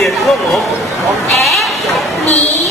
解剖龙。哎，你。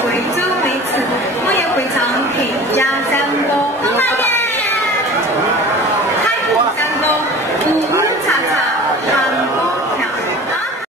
great